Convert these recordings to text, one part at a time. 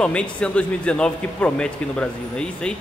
Principalmente esse ano 2019 que promete aqui no Brasil, não é isso aí?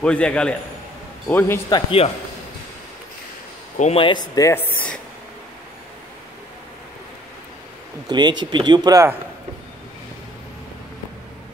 Pois é, galera. Hoje a gente está aqui, ó, com uma S10. O cliente pediu para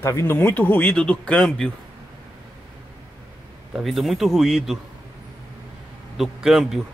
Tá vindo muito ruído do câmbio. Tá vindo muito ruído do câmbio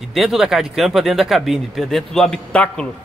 de dentro da casa de câmbio para dentro da cabine, para dentro do habitáculo,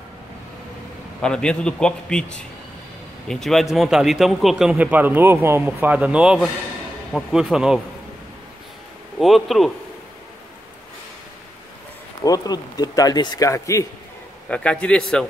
para dentro do cockpit. A gente vai desmontar ali, estamos colocando um reparo novo, uma almofada nova, uma coifa nova. Outro outro detalhe desse carro aqui é a caixa de direção.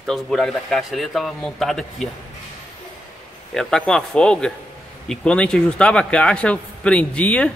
Então os buracos da caixa ali estava montada aqui, ó. Ela tá com a folga e quando a gente ajustava a caixa, prendia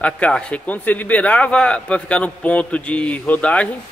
a caixa. E quando você liberava para ficar no ponto de rodagem,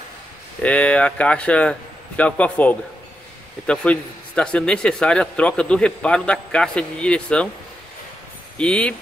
é, a caixa ficava com a folga. Então foi está sendo necessária a troca do reparo da caixa de direção e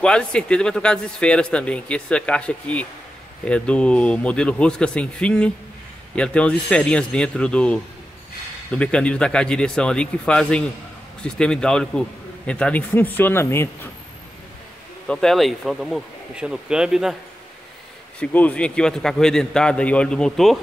quase certeza vai trocar as esferas também, que essa caixa aqui é do modelo rosca sem fim, né? e ela tem umas esferinhas dentro do, do mecanismo da caixa de direção ali que fazem o sistema hidráulico entrar em funcionamento. Então tá ela aí, então estamos mexendo o câmbio, né? Esse golzinho aqui vai trocar com redentada e óleo do motor.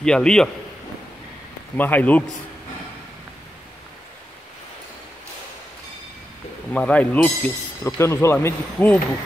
E ali, ó, uma Hilux. Uma Hilux, trocando o rolamento de cubo.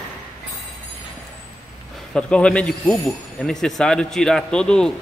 Para trocar o rolamento de cubo é necessário tirar todo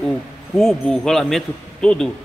o cubo, o rolamento todo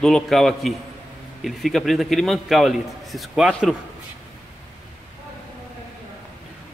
do local aqui. Ele fica preso naquele mancal ali. Esses quatro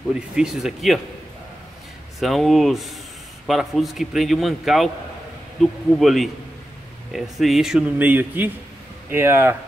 orifícios aqui, ó, são os parafusos que prendem o mancal do cubo ali. Esse eixo no meio aqui é a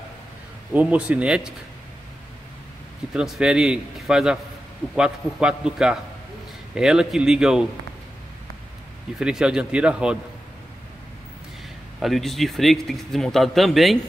homocinética que transfere, que faz a, o 4x4 do carro. É ela que liga o diferencial dianteiro à roda. Ali o disco de freio que tem que ser desmontado também.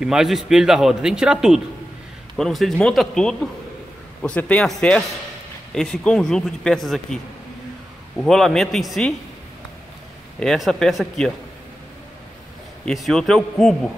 E mais o espelho da roda. Tem que tirar tudo. Quando você desmonta tudo, você tem acesso a esse conjunto de peças aqui. O rolamento em si é essa peça aqui, ó. Esse outro é o cubo,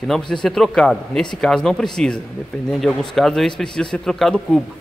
que não precisa ser trocado. Nesse caso não precisa. Dependendo de alguns casos, às vezes precisa ser trocado o cubo.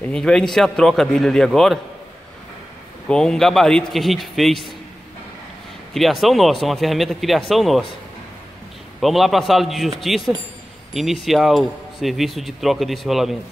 A gente vai iniciar a troca dele ali agora com um gabarito que a gente fez Criação nossa, uma ferramenta criação nossa. Vamos lá para a sala de justiça iniciar o serviço de troca desse rolamento.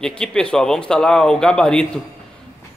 E aqui, pessoal, vamos instalar o gabarito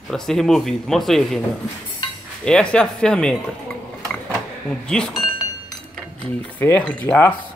para ser removido. Mostra aí, gente. Essa é a ferramenta. Um disco de ferro, de aço.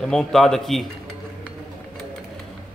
É montado aqui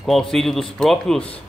com auxílio dos próprios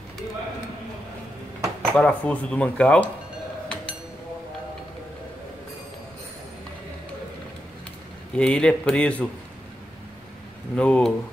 parafusos do mancal. E aí ele é preso no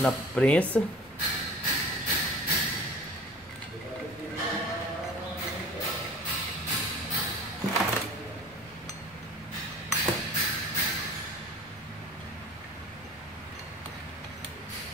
na prensa.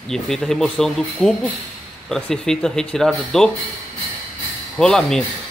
E é feita a remoção do cubo para ser feita a retirada do rolamento.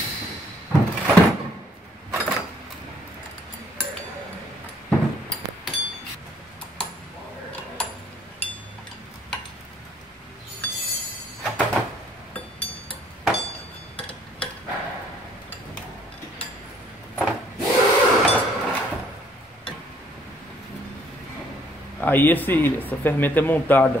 Aí esse, essa ferramenta é montada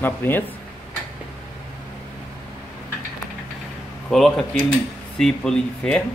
na prensa. Coloca aquele cipo ali de ferro.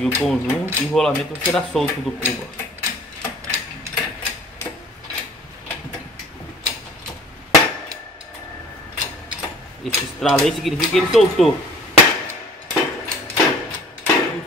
E o conjunto, o enrolamento será solto do cubo. Esse estralo aí significa que ele soltou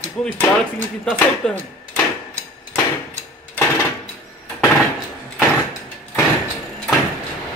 segundo estralo significa está soltando.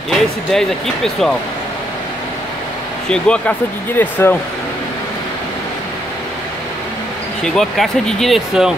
E esse 10 aqui, pessoal, chegou a caixa de direção. Chegou a caixa de direção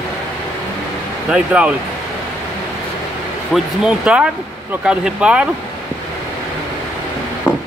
da hidráulica. Foi desmontado, trocado reparo.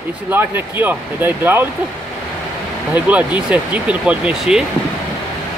Esse lacre aqui, ó, é da hidráulica. Tá reguladinho certinho, que não pode mexer.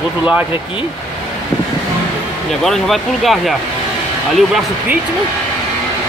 Outro lacre aqui. E agora já vai pro lugar já. Ali o braço Pitman.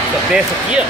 Essa peça aqui, ó.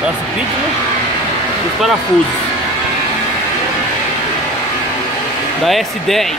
Braço Pitman. Os parafusos. Da S10.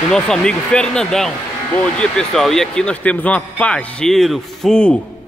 Do nosso amigo Fernandão. Bom dia pessoal, e aqui nós temos uma Pajero Full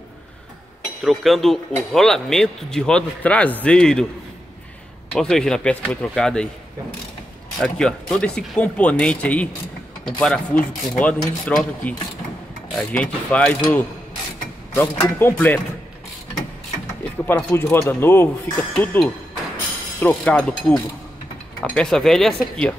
Trocando o rolamento de roda traseiro Olha seja, a peça foi trocada aí Aqui ó, todo esse componente aí Com parafuso, com roda, a gente troca aqui A gente faz o... Troca o cubo completo Aí fica o parafuso de roda novo, fica tudo trocado o cubo A peça velha é essa aqui ó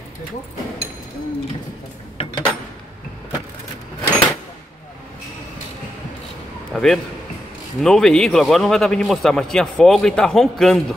Tá vendo? No veículo, agora não vai dar pra gente mostrar, mas tinha folga e tá roncando.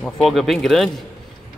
Uma folga bem grande.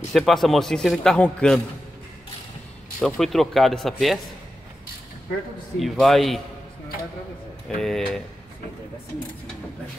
E você passa a mão assim, você vê que tá roncando. Então foi trocada essa peça. E vai... É,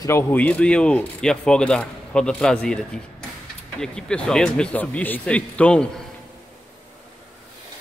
tirar o ruído e, o, e a folga da roda traseira aqui. E aqui, pessoal, Beleza, pessoal? Mitsubishi é Triton.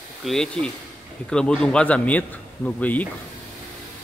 O cliente reclamou de um vazamento no veículo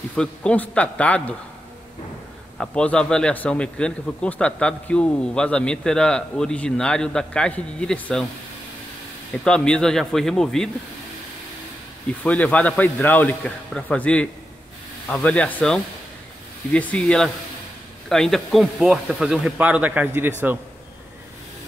e foi constatado após a avaliação mecânica foi constatado que o vazamento era originário da caixa de direção. Então a mesa já foi removida e foi levada para hidráulica para fazer a avaliação e ver se ela ainda comporta fazer um reparo da caixa de direção.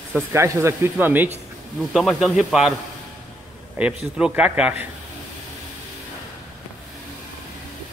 Essas caixas aqui ultimamente não estão mais dando reparo. Aí é preciso trocar a caixa.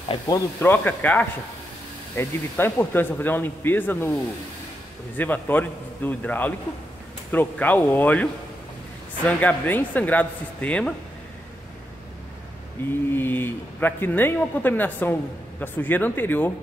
Aí quando troca a caixa, é de vital importância fazer uma limpeza no reservatório do hidráulico, trocar o óleo, sangrar bem sangrado o sistema e para que nenhuma contaminação da sujeira anterior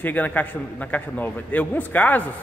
chegue na caixa, na caixa nova. Em alguns casos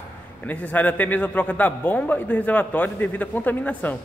é necessário até mesmo a troca da bomba e do reservatório devido à contaminação.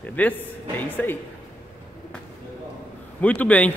Beleza? É isso aí. Muito bem.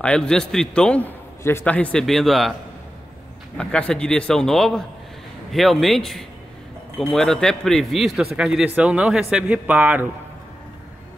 A L200 Triton já está recebendo a, a caixa de direção nova. Realmente, como era até previsto, essa caixa de direção não recebe reparo.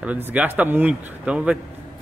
Ela desgasta muito. Então vai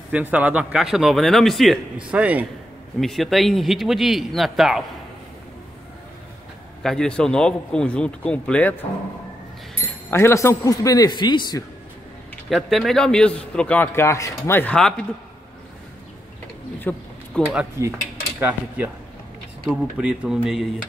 ser instalada uma caixa nova, né não, Missia? Isso aí. A Missia está em ritmo de Natal. Caixa de direção nova, conjunto completo. A relação custo-benefício é até melhor mesmo trocar uma caixa mais rápido Deixa eu... Aqui, caixa aqui, ó. Esse tubo preto no meio aí.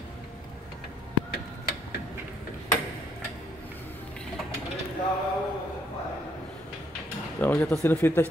Então já está sendo feita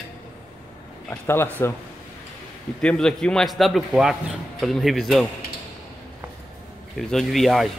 a instalação. E temos aqui uma SW4 fazendo revisão. Revisão de viagem.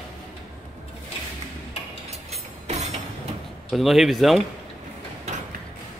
Fazendo uma revisão.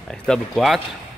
A SW4.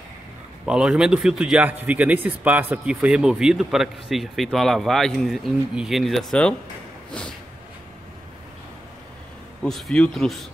O alojamento do filtro de ar que fica nesse espaço aqui foi removido para que seja feita uma lavagem e higienização. Os filtros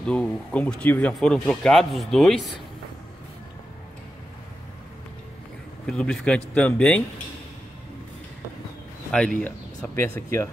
do combustível já foram trocados, os dois. O filtro lubrificante também. Ali, ó, essa peça aqui, ó.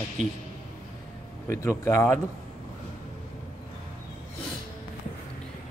Aqui foi trocado.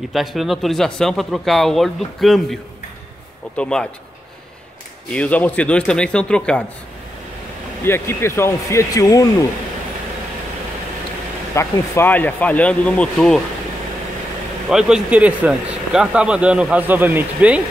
E está esperando autorização para trocar o óleo do câmbio automático. E os amortecedores também são trocados. E aqui, pessoal, um Fiat Uno. Tá com falha, falhando no motor. Olha que coisa interessante. O carro estava andando razoavelmente bem.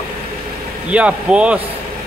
E após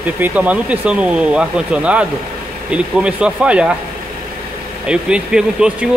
ter feito a manutenção no ar-condicionado, ele começou a falhar. Aí o cliente perguntou se tinha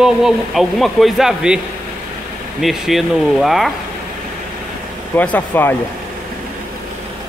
alguma coisa a ver. Mexer no ar com essa falha.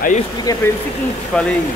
Aí eu expliquei para ele o seguinte, falei,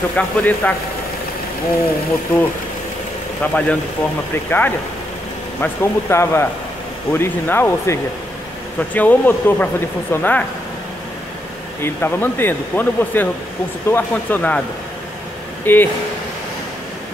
seu carro poderia estar com o motor trabalhando de forma precária, mas como estava original, ou seja, só tinha o motor para fazer funcionar, ele estava mantendo. Quando você consultou o ar-condicionado e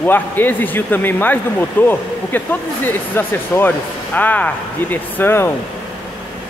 o ar exigiu também mais do motor, porque todos esses acessórios, ar, direção,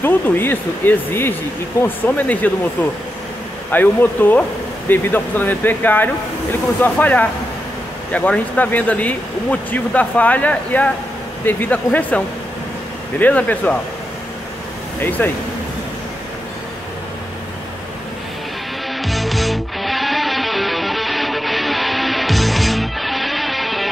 tudo isso exige e consome energia do motor. Aí o motor, devido ao funcionamento precário, ele começou a falhar. E agora a gente está vendo ali o motivo da falha e a devida correção. Beleza, pessoal? É isso aí.